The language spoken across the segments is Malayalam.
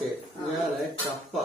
ഓക്കെ ഞാൻ കപ്പ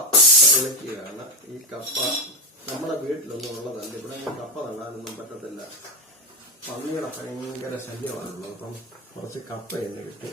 വിളിക്കുകയാണ്. ഈ കപ്പ നമ്മുടെ വീട്ടിലൊന്നും ഉള്ളതല്ല. ഇവിടെ കപ്പ നടാനൊന്നും പറ്റത്തില്ല. പന്നിയുടെ ഭയങ്കര ശല്യമാണല്ലോ. അപ്പം കുറച്ച് കപ്പ എന്ന് കിട്ടി.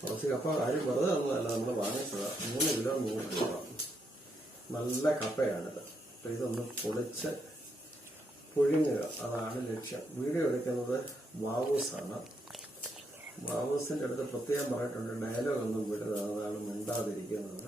കുറച്ച് കപ്പ കാര്യം വെറുതെ ഒന്നുമല്ല നമ്മൾ വാങ്ങിച്ചത്. മൂന്ന് കിലോ നൂറ് രൂപ. നല്ല കപ്പയാണിത്. അപ്പൊ ഇതൊന്ന് പൊളിച്ച് പുഴുങ്ങുക. അതാണ് ലക്ഷ്യം. വീഡിയോ എടുക്കുന്നത് വാവൂസാണ്. വാവൂസിന്റെ അടുത്ത് പ്രത്യേകം പറഞ്ഞിട്ടുണ്ട് ഡയലോഗ് ഒന്നും വിടരുത് അതാണ് മിണ്ടാതിരിക്കുന്നത്.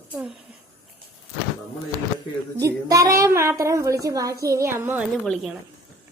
നമ്മൾ ഇതൊക്കെ ഇത് ഇത്രയും മാത്രം വിളിച്ച് ബാക്കി ഇനി അമ്മ വന്ന് വിളിക്കണം.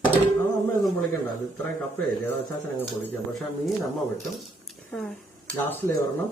ആ അമ്മയൊന്നും പൊളിക്കണ്ട അത് ഇത്രയും കപ്പയല്ലേ? അത് അച്ചാച്ചൻ അങ്ങ് പൊളിക്കാം പക്ഷെ മീൻ അമ്മ വെട്ടും. ലാസ്റ്റിലെ ഒരെണ്ണം.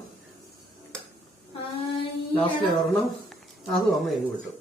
ലാസ്റ്റിലെ ഒരെണ്ണം. അതും അമ്മ ഇങ്ങ് വിട്ടും.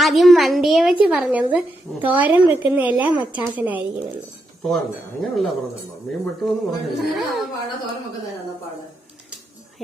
ആദ്യം വണ്ടിയെ വെച്ച് പറഞ്ഞത് തോരൻ വെക്കുന്ന എല്ലാം മച്ചാസനായിരിക്കുമെന്ന് തോരല്ല അങ്ങനല്ല പറഞ്ഞല്ലോ മീൻ വെട്ടുമെന്ന് പറഞ്ഞില്ല.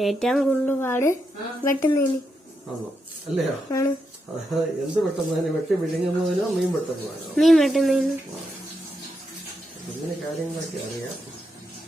ഏറ്റവും കൂടുതൽ പാട് വെട്ടുന്നതിന്. ആണോ? അല്ലയോ? എന്ത് വെട്ടുന്നതിന്? വെട്ടി വിഴുങ്ങുന്നതിനോ മീൻ വെട്ടുന്നതിനോ? മീൻ വെട്ടുന്നതിന്. ഇങ്ങനെ കാര്യങ്ങളൊക്കെ അറിയാം.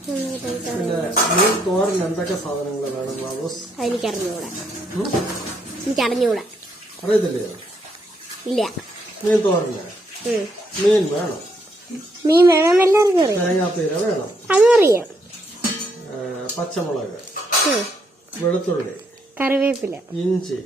പിന്നെ മീൻ തോരൻ എന്തൊക്കെ സാധനങ്ങൾ വേണം ബാബോസ് എനിക്കറിഞ്ഞൂടാ? എനിക്കറിഞ്ഞൂടാ അറിയത്തില്ലയോ? ഇല്ല. മീൻ തോരന്. മീൻ വേണം. മീൻ വേണം എല്ലാവർക്കും അറിയാം. അതറിയാം പച്ചമുളക് വെളുത്തുള്ളി കറിവേപ്പില. ഇഞ്ചി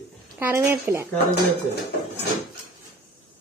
കറിവേപ്പില. കറിവേപ്പില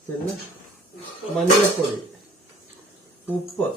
പിന്നെ മഞ്ഞൾപ്പൊടി ഉപ്പ്.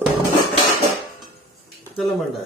ഇതെല്ലാം വേണ്ടേ?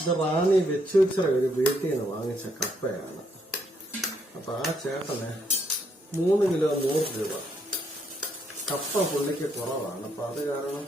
ഇത് റാണി വെച്ചുച്ചിറ ഒരു വീട്ടിൽ നിന്ന് വാങ്ങിച്ച കപ്പയാണ്. അപ്പൊ ആ ചേട്ടന് മൂന്ന് കിലോ നൂറ് രൂപ. കപ്പ പുള്ളിക്ക് കുറവാണ്. അപ്പൊ അത് കാരണം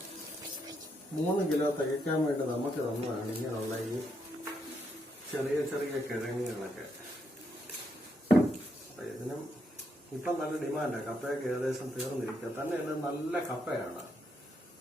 മൂന്ന് കിലോ തികയ്ക്കാൻ വേണ്ടി നമുക്ക് തന്നതാണ് ഇങ്ങനെയുള്ള ഈ ചെറിയ ചെറിയ കിഴങ്ങുകളൊക്കെ. അപ്പൊ ഇതിനും ഇപ്പം നല്ല ഡിമാൻഡാണ് കപ്പയൊക്കെ ഏകദേശം തീർന്നിരിക്കുക. തന്നെ ഇത് നല്ല കപ്പയാണ്.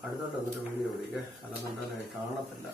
അടുത്തോട്ട് വന്നിട്ട് വീഡിയോ പിടിക്കുക അല്ലെന്നുണ്ടെങ്കിൽ കാണത്തില്ല.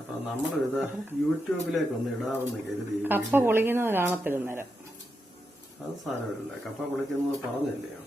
അപ്പൊ നമ്മളിത് യൂട്യൂബിലേക്ക് ഒന്ന് ഇടാമെന്ന് കരുതി. കപ്പ പൊളിക്കുന്നത് കാണത്തില്ല നേരം അത് സാരമില്ല. കപ്പ പൊളിക്കുന്നത് പറഞ്ഞില്ലയോ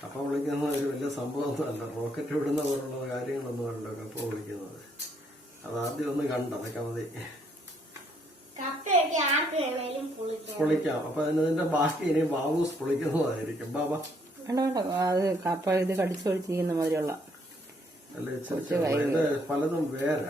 കപ്പ പൊളിക്കുന്നത് ഒരു വലിയ സംഭവമൊന്നുമല്ല. റോക്കറ്റ് വിടുന്ന പോലുള്ള കാര്യങ്ങളൊന്നും അല്ലല്ലോ കപ്പ പൊളിക്കുന്നത്. അത് ആദ്യം ഒന്ന് കണ്ട അതൊക്കെ മതി. പൊളിക്കാം. പൊളിക്കാം. അപ്പൊ അതിന്റെ ബാക്കി ഇനി ബാബൂസ് പൊളിക്കുന്നതായിരിക്കും. ബാബ. വേണ്ട വേണ്ട. അത് കപ്പ ഇത് കടിച്ചൊഴിച്ചിരിക്കുന്ന മാതിരിയുള്ള അല്ല ഇച്ചിരി ചെറുത്. ഇത് പലതും വേര.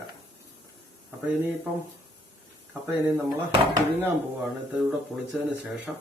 അപ്പൊ ഇനിയിപ്പം കപ്പ ഇനി നമ്മൾ പുഴുങ്ങാൻ പോവാണ്. ഇത് ഇവിടെ പൊളിച്ചതിന് ശേഷം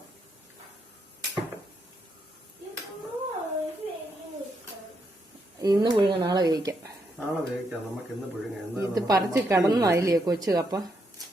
ഇന്ന് പുഴുങ്ങ നാളെ കഴിക്കാം നാളെ വേവിക്കാം നമുക്ക് ഇന്ന് പുഴുങ്ങാം. ഇന്ന് ഇത് പറിച്ച് കിടന്നതില്ലേ കൊച്ചു കപ്പ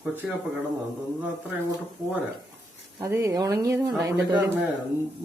കൊച്ചു കപ്പ? കടന്നു അതൊന്നും അത്ര അങ്ങോട്ട് പോരാ. അത് ഉണങ്ങിയത്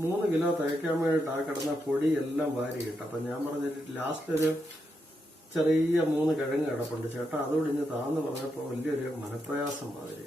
മൂന്ന് കിലോ തയ്ക്കാൻ വേണ്ടിട്ട് ആ കിടന്ന പൊടി എല്ലാം വാരി കിട്ടും അപ്പൊ ഞാൻ പറഞ്ഞിട്ട് ലാസ്റ്റ് ഒരു ചെറിയ മൂന്ന് കിഴങ്ങ് കിടപ്പുണ്ട്. ചേട്ടാ അത് ഒടിഞ്ഞ് താന്ന് പറഞ്ഞപ്പോ വലിയൊരു മനപ്രയാസം മാതിരി.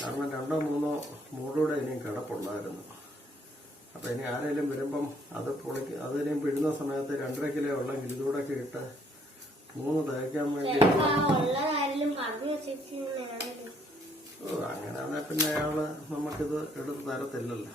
കാരണം രണ്ടോ മൂന്നോ മൂടൂടെ ഇനിയും കിടപ്പുണ്ടായിരുന്നു. അപ്പൊ ഇനി ആരെങ്കിലും വരുമ്പം അത് പൊളിക്ക് അത് ഇനിയും പിഴുന്ന സമയത്ത് രണ്ടര കിലോ ഉള്ളെങ്കിൽ ഇതൂടെ ഇട്ട് മൂന്ന് തയ്ക്കാൻ വേണ്ടി ഓ, അങ്ങനെയാണെ പിന്നെ അയാൾ നമുക്കിത് എടുത്ത് തരത്തില്ലല്ലോ.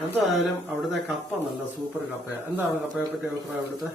എന്തായാലും അവിടുത്തെ കപ്പ നല്ല സൂപ്പർ കപ്പയാ. എന്താണ് കപ്പയെ പറ്റി അഭിപ്രായം അവിടുത്തെ?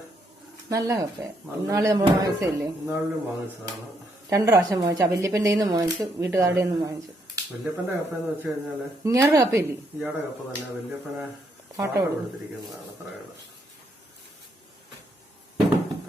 നല്ല കപ്പ ഇന്നാൾ നമ്മൾ വാങ്ങിച്ചല്ലേ ഇന്നാളിലും വാങ്ങിച്ചതാണ്. രണ്ടു പ്രാവശ്യം വാങ്ങിച്ചു. വല്യപ്പന്റെ നിന്നും വാങ്ങിച്ചു വീട്ടുകാരുടെ നിന്നും വാങ്ങിച്ചു. വല്യപ്പന്റെ കപ്പ എന്ന് വെച്ച് കഴിഞ്ഞാൽ ഇങ്ങേരുടെ കപ്പയില്ലേ? ഇയാടെ കപ്പ തന്നെ. വല്യപ്പനെ ഫോട്ടോ എടുത്തിരിക്കുന്നതാണ്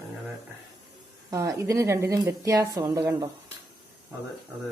അങ്ങനെ ആ ഇതിന് രണ്ടിനും വ്യത്യാസമുണ്ട് കണ്ടോ? അതെ അതെ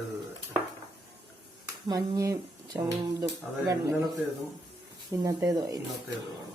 മഞ്ഞയും ചുമതും ഇന്നലത്തേതും ഇന്നത്തേതും ആയി ഇന്നത്തേതുമാണ്.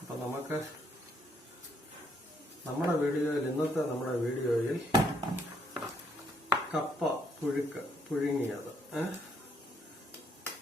അപ്പൊ നമുക്ക് നമ്മുടെ വീഡിയോയിൽ ഇന്നത്തെ നമ്മുടെ വീഡിയോയിൽ കപ്പ പുഴുക്ക് പുഴുങ്ങിയത്?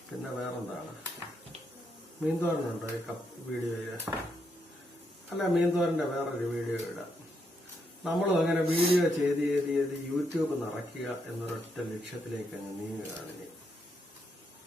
പിന്നെ വേറെന്താണ്? മീൻതോരനുണ്ടോ ഈ കപ്പ് വീഡിയോയിൽ? അല്ല മീൻതോരന്റെ വേറൊരു വീഡിയോ ഇടാം. നമ്മളും അങ്ങനെ വീഡിയോ ചെയ്ത് ചെയ്ത് ചെയ്ത് യൂട്യൂബ് നിറയ്ക്കുക എന്നൊരൊറ്റ ലക്ഷ്യത്തിലേക്ക് അങ്ങ് നീങ്ങുകയാണ് ഇനി.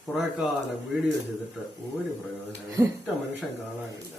കുറെ കാലം വീഡിയോ ചെയ്തിട്ട് ഒരു പ്രയോജനം ഒറ്റ മനുഷ്യൻ കാണാനില്ല.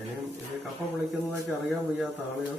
ഇനിയും ഇത് കപ്പ പൊളിക്കുന്നതൊക്കെ അറിയാൻ വയ്യാത്ത ആളുകൾ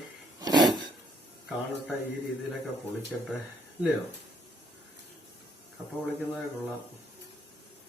കാണട്ടെ ഈ രീതിയിലൊക്കെ പൊളിക്കട്ടെ ഇല്ലയോ? കപ്പ പൊളിക്കുന്നത് കൊള്ളാം.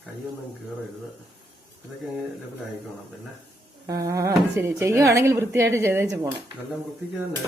കൈയൊന്നും കീറരുത്. ഇതൊക്കെ ലെവലായിക്കോണം പിന്നെ? ശരി. ചെയ്യുവാണെങ്കിൽ വൃത്തിയായിട്ട് ചെയ്തേച്ച് പോണം. എല്ലാം വൃത്തിക്ക് തന്നെ.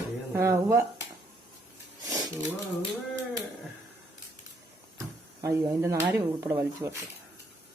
അയ്യോ അതിന്റെ നാല് ഉൾപ്പെടെ വലിച്ചു പറ്റും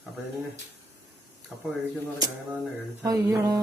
അപ്പൊ ഇതിന് കപ്പ കഴിക്കുന്നവർക്ക് അങ്ങനെ തന്നെ കഴിച്ചു അയ്യോടാ.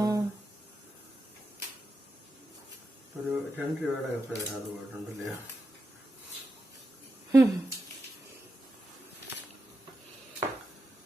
ഒരു രണ്ട് രൂപയുടെ കപ്പ അതിനകത്ത് പോയിട്ടുണ്ടല്ലേ?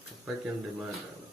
കപ്പയ്ക്കും ഡിമാൻഡാണ്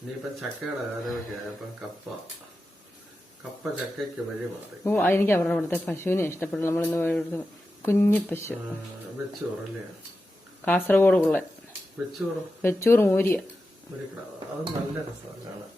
ഇനിയിപ്പം ചക്കയുടെ കാലമൊക്കെ ആയപ്പം കപ്പ. കപ്പ ചക്കയ്ക്ക് വഴി മാറി. ഓ എനിക്ക് അവരുടെ അവിടുത്തെ പശുവിനെ ഇഷ്ടപ്പെട്ടു. നമ്മളിന്ന് കുഞ്ഞു പശു. വെച്ചോറല്ലേ കാസർഗോഡ് കുള്ളൻ വെച്ചോറ്? വെച്ചൂർ മൂരിയ ഒരു അത് നല്ല രസമാണ് കാണാൻ.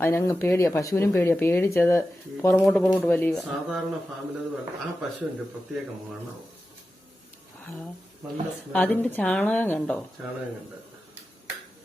അതിനങ്ങ് പേടിയാ പശുവിനും പേടിയാ പേടിച്ചത് പുറമോട്ട് പുറമോട്ട് വലിയ സാധാരണ ഫാമിലത് ആ പശുവിന്റെ പ്രത്യേക അതിന്റെ ചാണകം കണ്ടോ? ചാണകം കണ്ട്.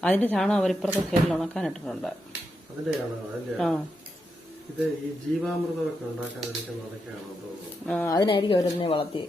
അതിന്റെ ചാണകം അവരിപ്പുറത്തെ സൈഡിൽ ഉണക്കാനിട്ടിട്ടുണ്ട്. അതിന്റെ ചാണകം അതല്ലേ ആ. ഇത് ഈ ജീവാമൃതമൊക്കെ ഉണ്ടാക്കാൻ എടുക്കുന്ന തോന്നുന്നു. അതിനായിരിക്കും അവരെന്നെ വളർത്തി.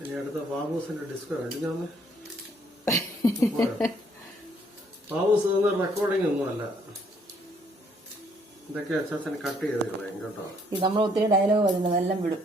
ഇനി അടുത്ത ബാബൂസിന്റെ ഡിസ്കോ കഴിഞ്ഞാന്ന് ബാബൂസ് ഇതൊന്നും റെക്കോർഡിംഗ് ഒന്നുമല്ല ഇതൊക്കെ അച്ഛൻ കട്ട് ചെയ്ത് കളയും കേട്ടോ. ഇത് നമ്മൾ ഒത്തിരി ഡയലോഗ് വരുന്നത് എല്ലാം വിടും.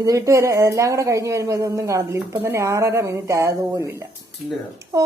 ഇത് വിട്ട് വരെ എല്ലാം കൂടെ കഴിഞ്ഞ് വരുമ്പോ ഇതൊന്നും കാണത്തില്ല. ഇപ്പൊ തന്നെ ആറര മിനിറ്റ് ആയതുപോലും ഇല്ല. ഇല്ല. ഓ.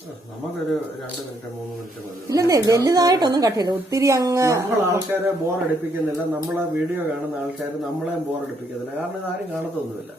ആ, നമുക്കൊരു രണ്ട് മിനിറ്റ് മൂന്ന് മിനിറ്റ് മതി. ഇല്ലെന്നേ വലുതായിട്ടൊന്നും കട്ട് ചെയ്തു ഒത്തിരി അങ്ങ് നമ്മൾ ആൾക്കാരെ ബോർ അടിപ്പിക്കുന്നില്ല. നമ്മളെ വീഡിയോ കാണുന്ന ആൾക്കാർ നമ്മളെയും ബോർ അടിപ്പിക്കുന്നില്ല കാരണം ആരും കാണത്തൊന്നുമില്ല.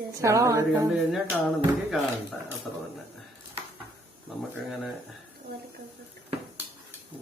കണ്ടു കഴിഞ്ഞാൽ കാണുന്നെങ്കിൽ കാണണ്ട അത്ര തന്നെ. നമുക്കങ്ങനെ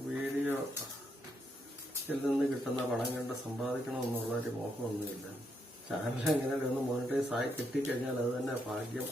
വീഡിയോ നിന്ന് കിട്ടുന്ന പണം കണ്ട് സമ്പാദിക്കണമെന്നുള്ള ഒരു മോഹമൊന്നുമില്ല. ചാനൽ എങ്ങനെ ഒന്ന് മോണിറ്റൈസ് ആയി കിട്ടിക്കഴിഞ്ഞാൽ അത് തന്നെ ഭാഗ്യം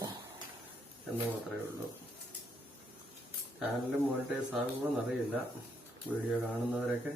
എന്ന് മാത്രമേ ഉള്ളൂ. ചാനലും മോണിറ്റൈസ് ആകുമോയെന്നറിയില്ല വീഡിയോ കാണുന്നവരൊക്കെ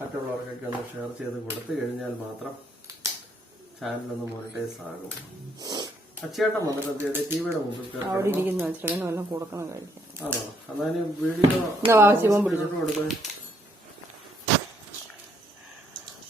മറ്റുള്ളവർക്കൊക്കെ ഒന്ന് ഷെയർ ചെയ്ത് കൊടുത്തു കഴിഞ്ഞാൽ മാത്രം ചാനലൊന്ന് മോണിറ്റൈസ് ആകും അച്ചേട്ടൻ വന്നിട്ട് ടി വിയുടെ അവിടെ ഇരിക്കുന്നു വല്ലതും കൊടുക്കണം കഴിക്കാൻ ആണോ? വീഡിയോ.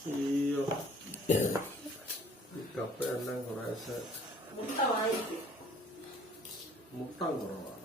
അയ്യോ. ഈ കപ്പയെല്ലാം കുറേശ്ശെ. മുട്ട കുറവാണ്